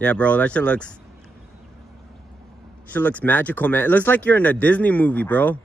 Yeah, bro, that shit looks... Shit looks magical, man. It looks like you're in a Disney movie, bro.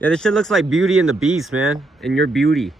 Yeah, this shit looks like Beauty and the Beast, man. And your beauty.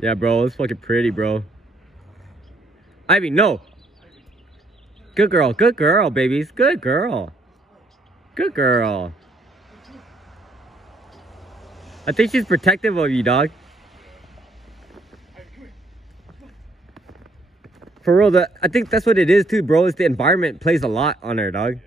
yeah, bro, it's fucking pretty, bro. Ivy, no. Good girl, good girl, babies. Good girl. Good girl. I think she's protective of you, dog. For real, the, I think that's what it is too, bro. Is the environment plays a lot on her, dog.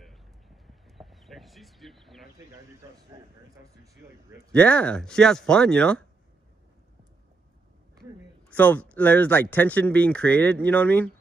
Yeah, 'cause she's, dude, when I take Ivy across the street at her parents' house, dude, she like rips. Yeah, she has fun, you know? So there's like tension being created, you know what I mean?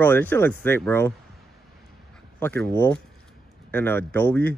Bro, this shit looks sick, bro. Fucking wolf and a Dobie.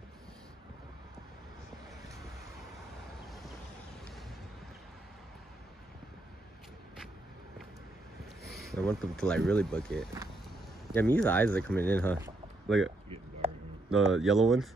I want them to like really book it. Yeah, Mia's eyes are coming in, huh? Look at the yellow ones.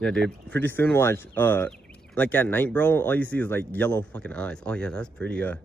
Yeah, dude. Pretty soon, watch. Uh, like at night, bro. All you see is like yellow fucking eyes. Oh yeah, that's pretty. Uh.